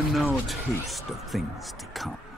And now a taste of things to come.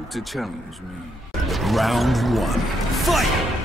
Ignorant to challenge me. Round one. Fight!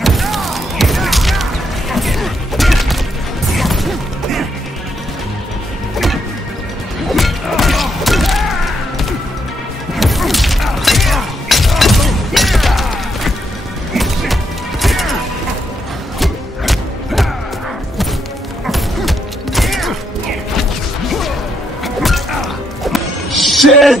Shit!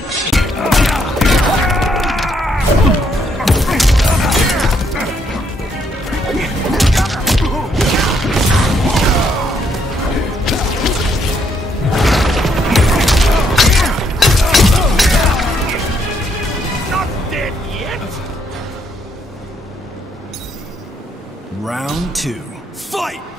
Round two. Fight!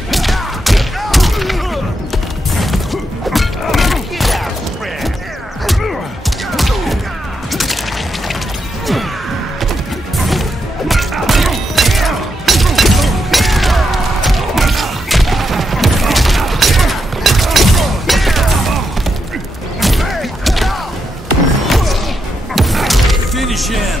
Finish him!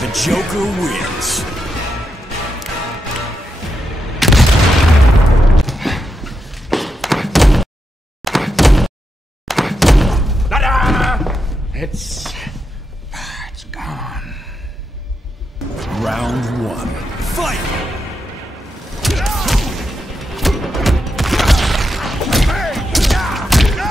The Joker wins. It's. It's gone. Round one. Fight!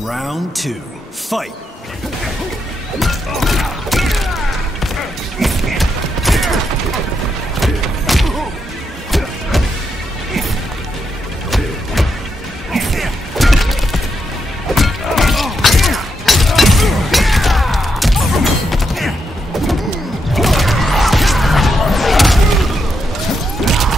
Round two, fight!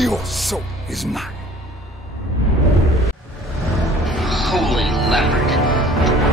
Your soul is mine. Holy leopard.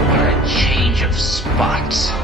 What a change of spots.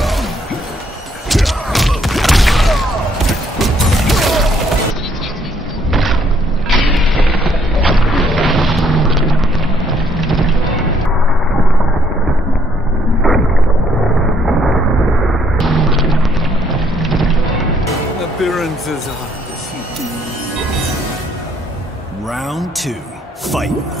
Round two. Fight!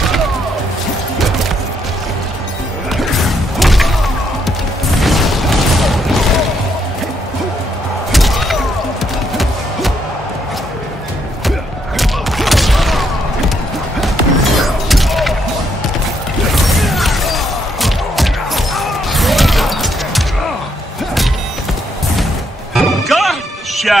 Brutality.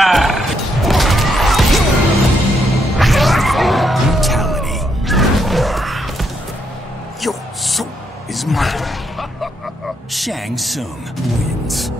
Your soul is mine. Shang Tsung wins.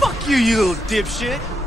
Fuck you, you little dipshit!